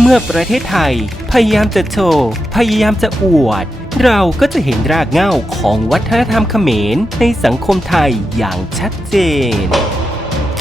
เมื่อประเทศไทย พยายามจะโชว์พยายามจะอวด เราก็จะเห็นรากเหง้าของวัฒนธรรมเขมรในสังคมไทยอย่างชัดเจน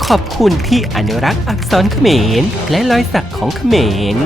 ขอบคุณที่อนุรักษ์อักษรเขมร และรอยสักของเขมร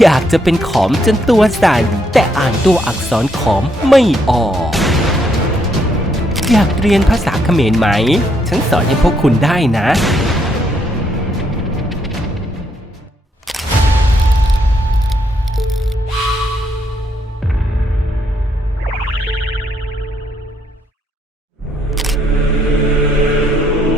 อยากจะเป็นขอมจนตัวสั่นแต่อ่านตัวอักษรขอมไม่ออก อยากเรียนภาษาเขมรไหม ฉันสอนให้พวกคุณได้นะ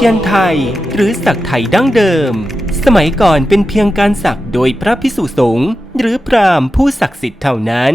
เทียันไทย หรือสักไทยดั้งเดิม สมัยก่อนเป็นเพียงการสักโดยพระพิสุสงฆ์ หรือพราหมณ์ผู้ศักดิ์สิทธิ์เท่านั้น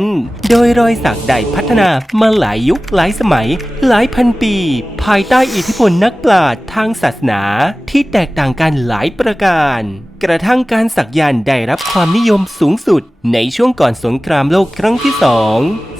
โดยรอยสักได้พัฒนามาหลายยุคหลายสมัย หลายพันปี ภายใต้อิทธิพลนักปราชญ์ทางศาสนาที่แตกต่างกันหลายประการ กระทั่งการสักยันต์ได้รับความนิยมสูงสุดในช่วงก่อนสงครามโลกครั้งที่สอง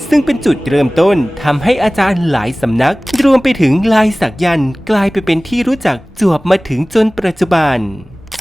ซึ่งเป็นจุดเริ่มต้นทำให้อาจารย์หลายสำนัก รวมไปถึงลายสักยันต์กลายไปเป็นที่รู้จักจวบมาถึงจนปัจจุบัน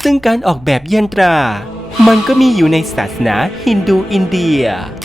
ซึ่งการออกแบบยันตรา มันก็มีอยู่ในศาสนาฮินดูอินเดีย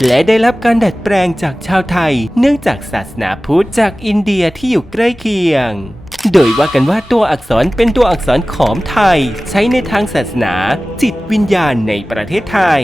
และได้รับการดัดแปลงจากชาวไทย เนื่องจากศาสนาพุทธจากอินเดียที่อยู่ใกล้เคียงโดยว่ากันว่าตัวอักษรเป็นตัวอักษรขอมไทย ใช้ในทางศาสนา จิตวิญญาณในประเทศไทย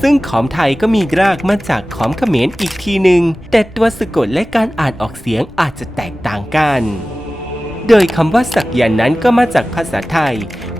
ซึ่งขอมไทยก็มีรากมาจากขอมเขมรอีกทีหนึ่งแต่ตัวสะกดและการอ่านออกเสียงอาจจะแตกต่างกัน โดยคำว่าสักยันนั้นก็มาจากภาษาไทย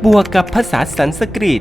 บวกกับภาษาสันสกฤต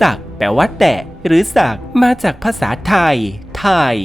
สัก แปลว่าแตะ หรือสักมาจากภาษาไทย ไทย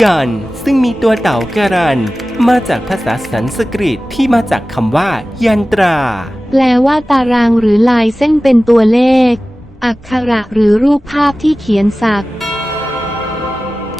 ยัน ซึ่งมีตัวเต่าการัน มาจากภาษาสันสกฤตที่มาจากคำว่า ยันตรา แปลว่าตารางหรือลายเส้นเป็นตัวเลข อักขระหรือรูปภาพที่เขียนสัก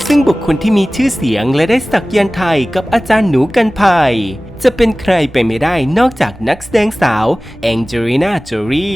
ซึ่งบุคคลที่มีชื่อเสียงและได้สักยันต์ไทยกับอาจารย์หนูกันภัย จะเป็นใครไปไม่ได้นอกจากนักแสดงสาวแองเจลิน่าโจรี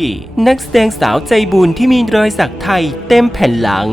นักแสดงสาวใจบุญที่มีรอยสักไทยเต็มแผ่นหลัง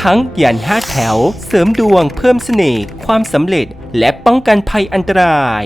ทั้งยันห้าแถว เสริมดวงเพิ่มเสน่ห์ความสำเร็จและป้องกันภัยอันตราย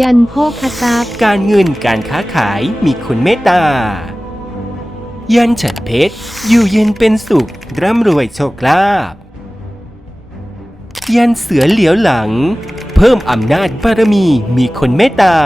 ยันโภคทรัพย์การเงินการค้าขายมีคุณเมตตา ยันฉัดเพชร อยู่เย็นเป็นสุข ร่ำรวยโชคลาภยันเสือเหลียวหลัง เพิ่มอำนาจบารมีมีคนเมตตา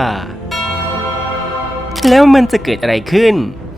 แล้วมันจะเกิดอะไรขึ้น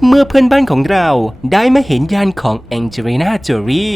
เมื่อเพื่อนบ้านของเราได้มาเห็นยันของแองเจลิน่าโจรี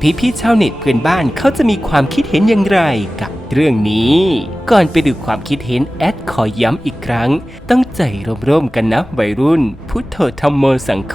พี่พี่ๆชาวเน็ตเพื่อนบ้านเขาจะมีความคิดเห็นอย่างไรกับเรื่องนี้ ก่อนไปดูความคิดเห็นแอดขอย้ำอีกครั้ง ต้องใจร่มๆกันนะวัยรุ่น พุทโธธรรมโมสังโฆ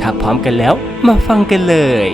ถ้าพร้อมกันแล้วมาฟังกันเลย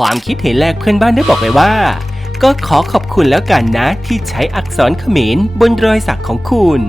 ความคิดเห็นแรกเพื่อนบ้านได้บอกไว้ว่า ก็ขอขอบคุณแล้วกันนะที่ใช้อักษรเขมรบนรอยสักของคุณ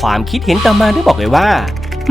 ความคิดเห็นต่อมาได้บอกไว้ว่า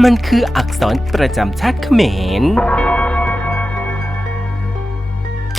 มันคืออักษรประจำชาติเขมร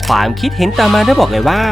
ความคิดเห็นต่อมาได้บอกเลยว่า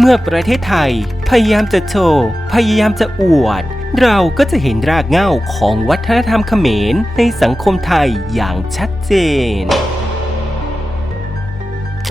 เมื่อประเทศไทย พยายามจะโชว์ พยายามจะอวด เราก็จะเห็นรากเหง้าของวัฒนธรรมเขมรในสังคมไทยอย่างชัดเจน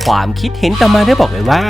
ความคิดเห็นต่อมาได้บอกเลยว่า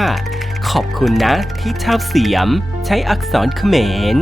ขอบคุณนะที่ชาวเสียมใช้อักษรเขมร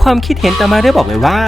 ความคิดเห็นต่อมาได้บอกเลยว่า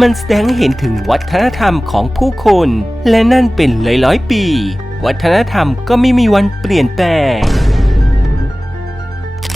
มันแสดงให้เห็นถึงวัฒนธรรมของผู้คน และนั่นเป็นร้อยร้อยๆปี วัฒนธรรมก็ไม่มีวันเปลี่ยนแปลง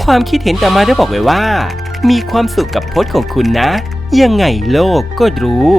ความคิดเห็นต่อมาได้บอกไว้ว่า มีความสุขกับโพสต์ของคุณนะ ยังไงโลกก็รู้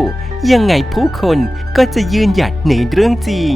ยังไงผู้คนก็จะยืนหยัดในเรื่องจริง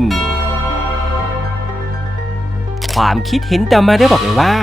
ความคิดเห็นต่อมาได้บอกเลยว่า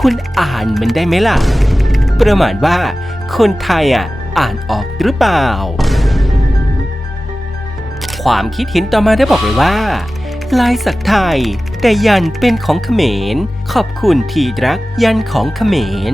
คุณอ่านมันได้ไหมล่ะ ประมาณว่า คนไทยอะอ่านออกหรือเปล่า ความคิดเห็นต่อมาได้บอกเลยว่า ลายสักไทย แต่ยันเป็นของเขมร ขอบคุณที่รักยันของเขมร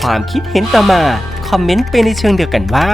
ความคิดเห็นต่อมา คอมเมนต์ไปในเชิงเดียวกันว่า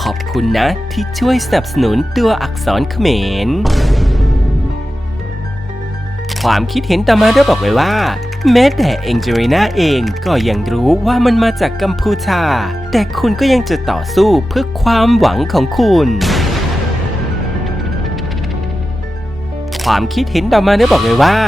ขอบคุณนะที่ช่วยสนับสนุนตัวอักษรเขมร ความคิดเห็นต่อมาได้บอกไว้ว่า แม้แต่เองเจริน่าเองก็ยังรู้ว่ามันมาจากกัมพูชา แต่คุณก็ยังจะต่อสู้เพื่อความหวังของคุณ ความคิดเห็นต่อมาได้บอกเลยว่า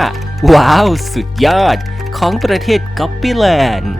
ว้าว สุดยอดของประเทศก๊อปปี้แลนด์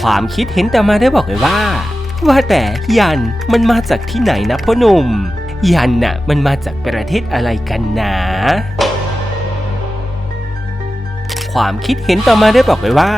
ความคิดเห็นต่อมาได้บอกไว้ว่า ว่าแต่ยันมันมาจากที่ไหนนะพ่อหนุ่ม ยันน่ะมันมาจากประเทศอะไรกันนะความคิดเห็นต่อมาได้บอกไว้ว่า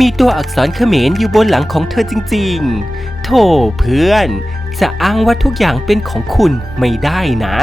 มีตัวอักษรเขมรอยู่บนหลังของเธอจริง ๆ โธ่เพื่อน จะอ้างว่าทุกอย่างเป็นของคุณไม่ได้นะ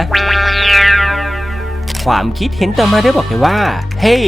ความคิดเห็นต่อมาได้บอกไว้ว่า เฮ้ย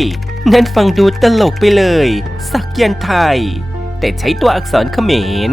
นั่นฟังดูตลกไปเลย สักยันไทย แต่ใช้ตัวอักษรเขมร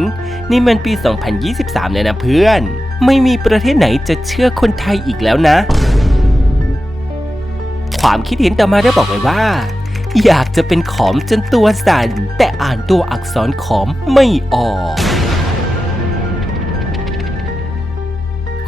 นี่มันปี 2023 เลยนะเพื่อน ไม่มีประเทศไหนจะเชื่อคนไทยอีกแล้วนะ ความคิดเห็นต่อมาได้บอกไว้ว่า อยากจะเป็นขอมจนตัวสั่นแต่อ่านตัวอักษรขอมไม่ออก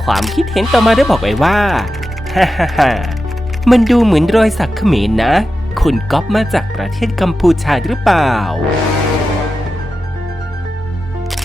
ความคิดเห็นต่อมาได้บอกไว้ว่าฮ่าฮ่าฮ่ามันดูเหมือนรอยสักเขมรนะ คุณก๊อปมาจากประเทศกัมพูชาหรือเปล่า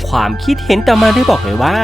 ความคิดเห็นต่อมาได้บอกไว้ว่า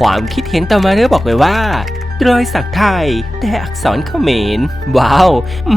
ความคิดเห็นต่อมาได้บอกไว้ว่า รอยสักไทยแต่อักษรเขมร ว้าว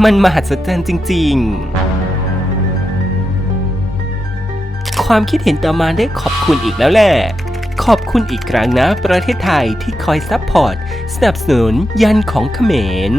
มันมหัศจรรย์จริง ๆ ความคิดเห็นต่อมาได้ขอบคุณอีกแล้วแหละ ขอบคุณอีกครั้งนะประเทศไทยที่คอยซัพพอร์ต สนับสนุนยันของเขมร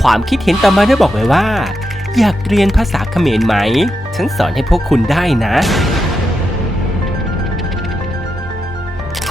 ความคิดเห็นต่อมาได้บอกไว้ว่า อยากเรียนภาษาเขมรไหม ฉันสอนให้พวกคุณได้นะ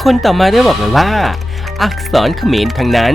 คนต่อมาได้บอกไว้ว่า อักษรเขมรทั้งนั้น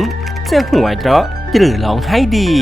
จะหัวเราะหรือร้องไห้ดี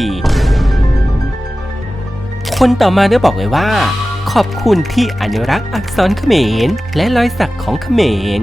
คนต่อมาได้บอกไว้ว่า ขอบคุณที่อนุรักษ์อักษรเขมร และรอยสักของเขมร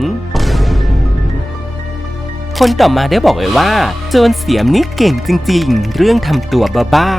คนต่อมาได้บอกไว้ว่า โจรเสียมนี่เก่งจริงๆ เรื่องทำตัวบ้า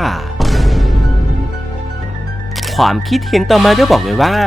ๆความคิดเห็นต่อมาได้บอกไว้ว่า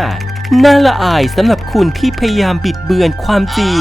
น่าละอายสำหรับคุณที่พยายามบิดเบือนความจริง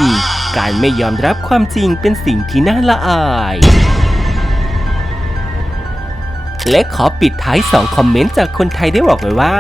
การไม่ยอมรับความจริงเป็นสิ่งที่น่าละอายและขอปิดท้ายสองคอมเมนต์จากคนไทยได้บอกไว้ว่า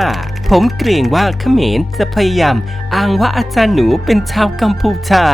ผมเกรงว่าเขมรจะพยายามอ้างว่าอาจารย์หนูเป็นชาวกัมพูชา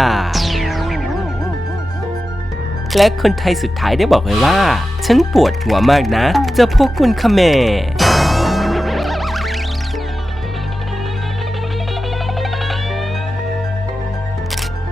และคนไทยสุดท้ายได้บอกไว้ว่า ฉันปวดหัวมากนะ จะพวกคุณเขมร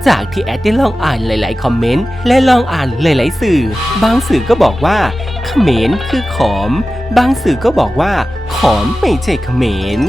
จากที่แอดได้ลองอ่านหลาย ๆ คอมเมนต์และลองอ่านหลาย ๆ สื่อ บางสื่อก็บอกว่าเขมรคือขอม บางสื่อก็บอกว่า อมไม่ใช่เขมร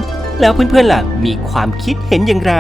แล้วเพื่อนๆล่ะมีความคิดเห็นอย่างไร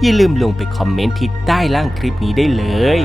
อย่าลืมลงไปคอมเมนต์ที่ใต้ล่างคลิปนี้ได้เลย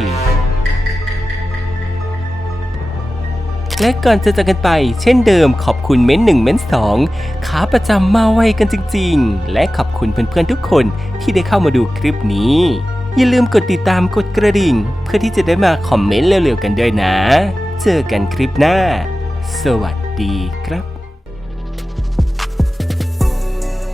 และก่อนจะจากกันไป เช่นเดิมขอบคุณเม้นหนึ่งเม้นสองขาประจำมาไวกันจริง ๆ และขอบคุณเพื่อนๆทุกคนที่ได้เข้ามาดูคลิปนี้อย่าลืมกดติดตามกดกระดิ่ง เพื่อที่จะได้มาคอมเมนต์เร็วๆกันด้วยนะ เจอกันคลิปหน้า สวัสดีครับ